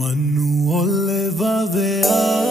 Manu Olevadea.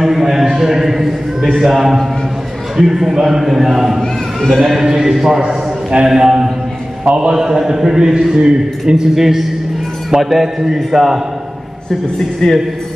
Coming and sharing this um, beautiful moment in, um, in the name of Jesus Christ. And um, I would like to have the privilege to introduce my dad to his uh, super 60th,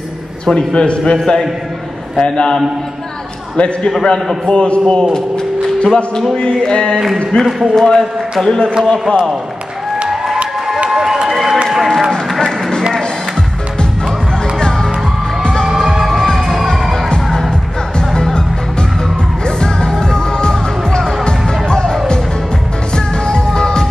21st birthday. And um, let's give a round of applause for Tulasanui and his beautiful wife, Kalila Talapau.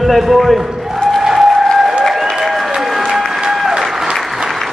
Birthday boy.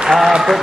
Uh, but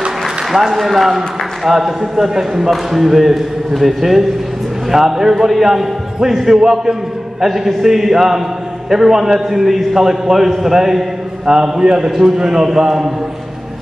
Lani and um, uh, Jacinta take them up to their, to their chairs. Um, everybody, um, please feel welcome. As you can see, um, everyone that's in these coloured clothes today, uh, we are the children of, um,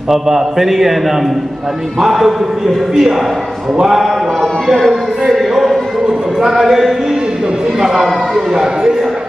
of uh, Fenny and um, I mean, Mato ya Kenya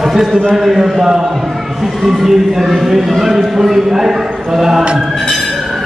a testimony of uh, 16 years that we've been. Only 28, but um,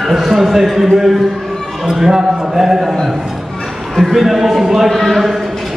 I just want to say a few words on behalf of my dad. Uh, he's been an awesome bloke, you know.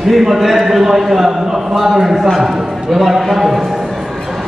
Me and my dad, we're like, uh, father and son. We're like brothers.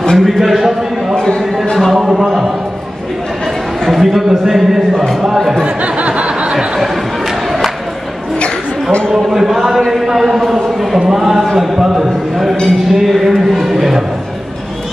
When we go shopping, I always say that's my older brother. Because we got the same hairstyle. Father. Oh, my father and my mother come on, like brothers, you know, we share everything together.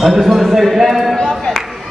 I just want to say, Dad,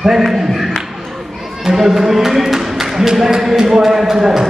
thank you. Because for you, you make me who I am today.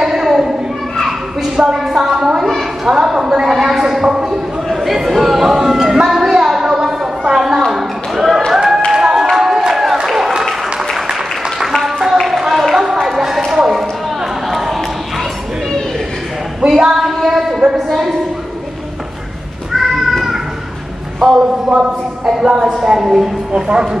Family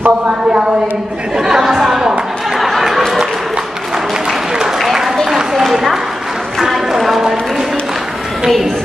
of Mandiawe. Sama-sama. And I think I've said enough. Time for our music, please.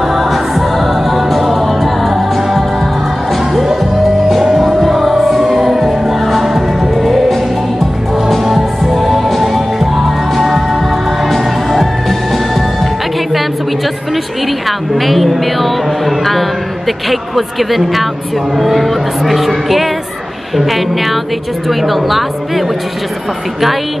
Was given out to all the special guests and now they're just doing the last bit which is just a fafikai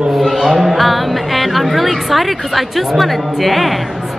um, and I'm really excited because I just want to dance.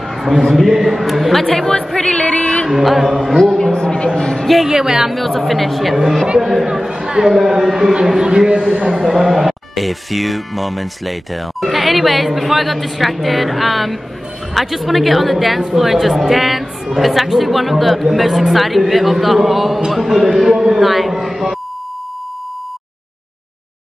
My table is pretty litty. Uh, yeah yeah when our meals are finished yeah. A few moments later. Anyways, before I got distracted, um, I just want to get on the dance floor and just dance. It's actually one of the most exciting bit of the whole night.